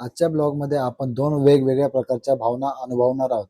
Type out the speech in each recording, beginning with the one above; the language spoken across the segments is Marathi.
आजच्या ब्लॉगमध्ये आपण दोन वेगवेगळ्या प्रकारच्या भावना अनुभवणार आहोत.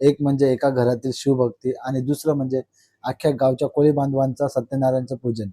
एक म्हणजे एका घरातील शिवभक्ती आणि दुसरं म्हणजे अख्ख्या गावच्या कोळी बांधवांचा सत्यनारायणचं पूजन.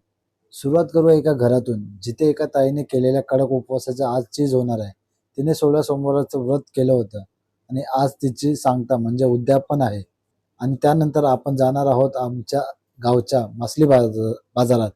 सुरुवात करू एका घरातून जिथे एका ताईने केलेल्या कडक उपवासाचा आज चीज होणार आहे. तिने सोळा सोमवाराचं व्रत केलं होतं आणि आज तिची सांगता म्हणजे उद्यापन आहे. आणि त्यानंतर आपण जाणार आहोत आमच्या गावच्या मासली बाजार बाजारात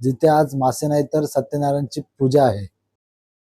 जिथे आज मासे नाही तर सत्यनारायणची पूजा आहे.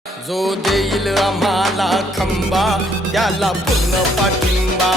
जो देईल आम्हाला खंबा त्याला पूर्ण पाठिंबा.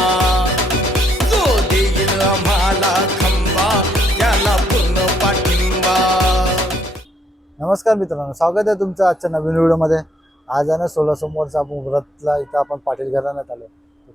जो देईल आम्हाला खंबा त्याला पूर्ण पाठिंबा. नमस्कार मित्रांनो स्वागत आहे तुमचं आजच्या नवीन व्हिडिओमध्ये. आज आहे ना सोळा सोमवारचा आपण व्रतला इथं आपण पाटील घराण्यात आलो.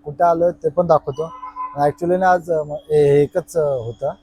कुठं आलो ते पण दाखवतो. ॲक्च्युली ना आज एकच होतं.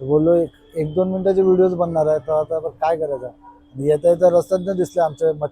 तर बोललो एक एक दोन मिनिटाचे व्हिडिओज बनणार आहे तर आता आपण काय करायचं? आणि येता येता रस्त्यात न दिसले आमच्या मच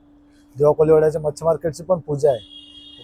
देवा कोलीवाड्याच्या मच्छी मार्केटची पण पूजा आहे.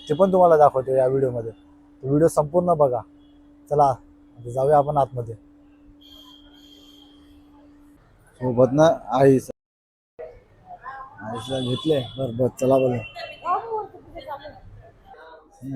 ते पण तुम्हाला दाखवतो या व्हिडिओमध्ये. व्हिडिओ संपूर्ण बघा. चला आता जाऊया आपण आतमध्ये. सोबत ना आई आईला घेतले. बर बर चला बोल.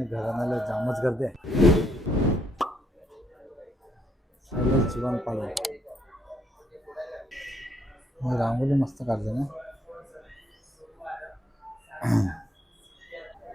घराण्याला जामच गर्दी आहे. जीवन पाडे रांगोळी मस्त काढते ना?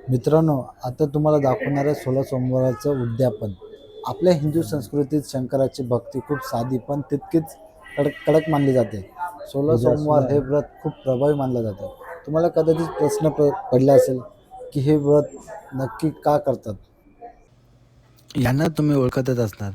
मित्रांनो आता तुम्हाला दाखवणार आहे सोळा सोमवाराचं उद्यापन. आपल्या हिंदू संस्कृतीत शंकराची भक्ती खूप साधी पण तितकीच कडक कडक मानली जाते. सोळा सोमवार हे व्रत खूप प्रभावी मानलं जातं. तुम्हाला कदाचित प्रश्न प पडला असेल की हे व्रत नक्की का करतात? यांना तुम्ही ओळखतच असणार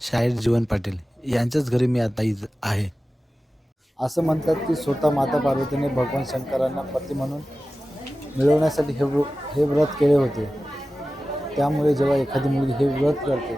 शाहीर जीवन पाटील. यांच्याच घरी मी आता आहे. असं म्हणतात की स्वतः माता पार्वतीने भगवान शंकरांना पती म्हणून मिळवण्यासाठी हे व्र हे व्रत केले होते. त्यामुळे जेव्हा एखादी मुलगी हे व्रत करते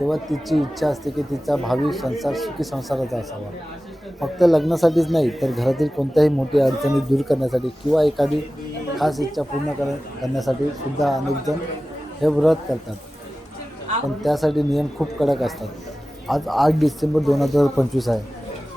तेव्हा तिची इच्छा असते की तिचा भावी संसार सुखी संसाराचा असावा. फक्त लग्नासाठीच नाही तर घरातील कोणत्याही मोठी अडचणी दूर करण्यासाठी किंवा एखादी खास इच्छा पूर्ण कर करण्यासाठी सुद्धा अनेकजण हे व्रत करतात. पण त्यासाठी नियम खूप कडक असतात. आज आठ डिसेंबर दोन हजार पंचवीस आहे.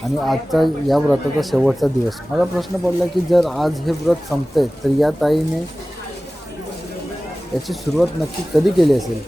आणि आजचा या व्रताचा शेवटचा दिवस. मला प्रश्न पडला की जर आज हे व्रत संपतंय तर या ताईने याची सुरुवात नक्की कधी केली असेल?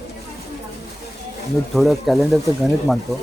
मी थोडं कॅलेंडरचं गणित मांडतो.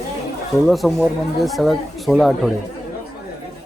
सोळा सोमवार म्हणजे सलग सोळा आठवडे.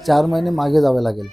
चार महिने मागे जावे लागेल.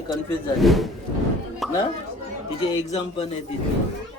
कन्फ्युज झाली. ना? तिची एक्झाम पण आहे तिथे.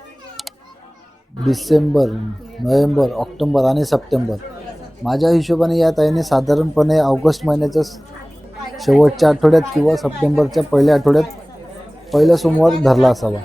डिसेंबर नोव्हेंबर ऑक्टोबर आणि सप्टेंबर. माझ्या हिशोबाने या ताईने साधारणपणे ऑगस्ट महिन्याच्या शेवटच्या आठवड्यात किंवा सप्टेंबरच्या पहिल्या आठवड्यात पहिला सोमवार धरला असावा.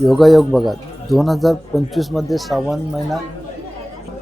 योगायोग बघा दोन हजार पंचवीसमध्ये श्रावण महिना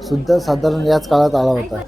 सुद्धा साधारण याच काळात आला होता.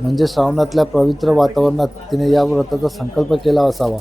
म्हणजे श्रावणातल्या पवित्र वातावरणात तिने या व्रताचा संकल्प केला असावा.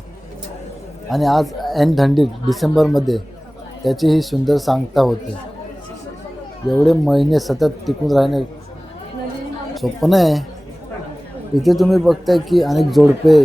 आणि आज ऐन थंडीत डिसेंबरमध्ये त्याची ही सुंदर सांगता होते. एवढे महिने सतत टिकून राहणे सोपं आहे इथे तुम्ही बघताय की अनेक जोडपे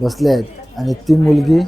बसले आहेत आणि ती मुलगी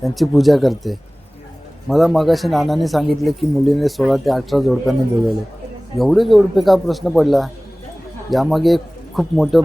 त्यांची पूजा करते. मला मगाशी नानाने सांगितले की मुलीने सोळा ते अठरा जोडप्यांना बोलवले एवढे जोडपे का प्रश्न पडला? यामागे एक खूप मोठं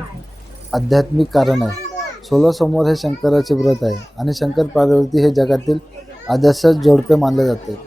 आध्यात्मिक कारण आहे. सोळा सोमवार हे शंकराचे व्रत आहे आणि शंकर पार्वती हे जगातील आदर्श जोडपे मानले जाते.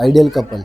आयडियल कपल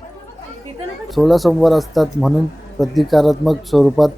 सोळा सोमवार असतात म्हणून प्रतिकारात्मक स्वरूपात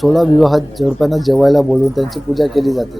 सोळा विवाहात जोडप्यांना जेवायला बोलवून त्यांची पूजा केली जाते.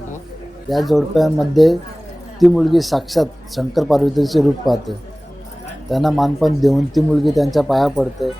या जोडप्यांमध्ये ती मुलगी साक्षात शंकर पार्वतीचे रूप पाहते. त्यांना मानपण देऊन ती मुलगी त्यांच्या पाया पडते.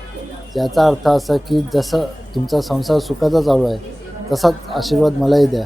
याचा अर्थ असा की जसं तुमचा संसार सुखाचा चालू आहे तसाच आशीर्वाद मलाही द्या.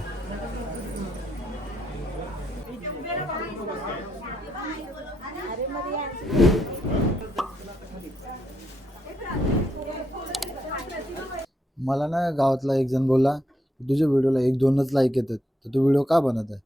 मला ना गावातला एक जण बोलला तुझ्या व्हिडिओला एक दोनच लाईक येतात तर तू व्हिडिओ का बनत आहे?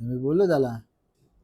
मी बोललो त्याला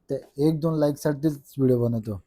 ते एक दोन लाईकसाठीच व्हिडिओ बनवतो.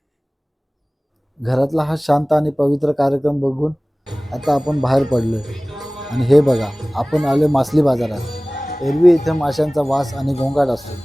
घरातला हा शांत आणि पवित्र कार्यक्रम बघून आता आपण बाहेर पडलो आणि हे बघा आपण आलो मासली बाजारात. एरवी इथे माशांचा वास आणि गोंगाट असतो.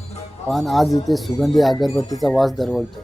पण आज इथे सुगंधी अगरबत्तीचा वास दरवळतो.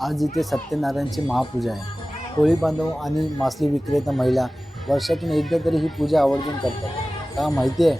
आज इथे सत्यनारायणची महापूजा आहे. कोळी बांधव आणि मासली विक्रेता महिला वर्षातून एकदा तरी ही पूजा आवर्जून करतात. का माहिती आहे?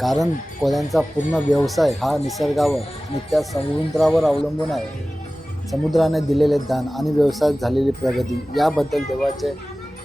कारण कोळ्यांचा पूर्ण व्यवसाय हा निसर्गावर आणि त्या समुद्रावर अवलंबून आहे. समुद्राने दिलेले दान आणि व्यवसायात झालेली प्रगती याबद्दल देवाचे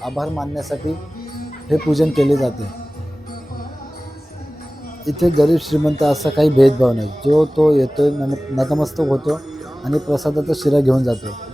आभार मानण्यासाठी हे पूजन केले जाते. इथे गरीब श्रीमंत असा काही भेदभाव नाही. जो तो येतो नम नतमस्तक होतो आणि प्रसादाचा शिरा घेऊन जातो.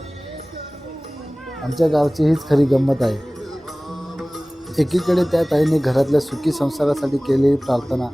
आमच्या गावची हीच खरी गंमत आहे. एकीकडे त्या ताईने घरातल्या सुखी संसारासाठी केलेली प्रार्थना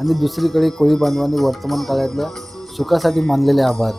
आणि दुसरीकडे कोळी बांधवांनी वर्तमान काळातल्या सुखासाठी मानलेले आभार.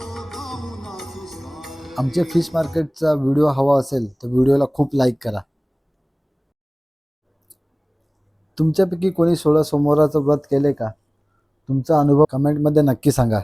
आमच्या फिश मार्केटचा व्हिडिओ हवा असेल तर व्हिडिओला खूप लाईक करा. तुमच्यापैकी कोणी सोळा सोमवाराचं व्रत केले का? तुमचा अनुभव कमेंटमध्ये नक्की सांगा.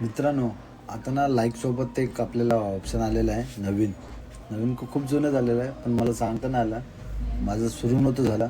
मित्रांनो आता ना लाईकसोबत एक आपल्याला ऑप्शन आलेलं आहे नवीन. नवीन खूप जुनं झालेलं आहे पण मला सांगता नाही आलं. माझं सुरू नव्हतं झाला.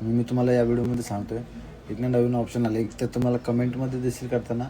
म्हणून मी तुम्हाला या व्हिडिओमध्ये सांगतो आहे एक ना नवीन ऑप्शन आलं. एक तर तुम्हाला कमेंटमध्ये दिसेल करताना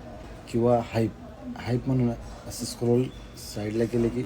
किंवा हाईप हाईप म्हणून असं स्क्रोल साईडला केलं की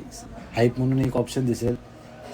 हाईप म्हणून एक ऑप्शन दिसेल.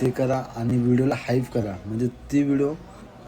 ते करा आणि व्हिडिओला हाईप करा. म्हणजे ती व्हिडिओ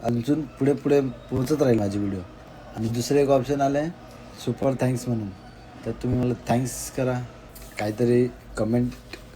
अजून पुढे पुढे पोहोचत राहील माझी व्हिडिओ. आणि दुसरं एक ऑप्शन आलं आहे सुपर थँक्स म्हणून. तर तुम्ही मला थँक्स करा. काहीतरी कमेंट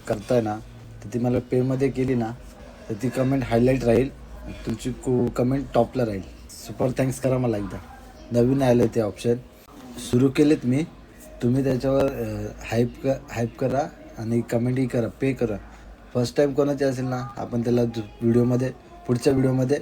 करताय ना तर ती मला पेमध्ये केली ना तर ती कमेंट हायलाईट राहील. तुमची कु कमेंट टॉपला राहील. सुपर थँक्स करा मला एकदा. नवीन आलं ते ऑप्शन सुरू केलेत मी. तुम्ही त्याच्यावर हाईप क हाईप करा आणि कमेंटही करा पे करा. फर्स्ट टाईम कोणाची असेल ना आपण त्याला व्हिडिओमध्ये पुढच्या व्हिडिओमध्ये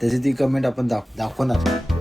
त्याची ती कमेंट आपण दाख दाखवणार.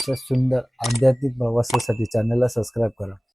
अशा सुंदर आध्यात्मिक प्रवासासाठी चॅनलला सबस्क्राईब करा.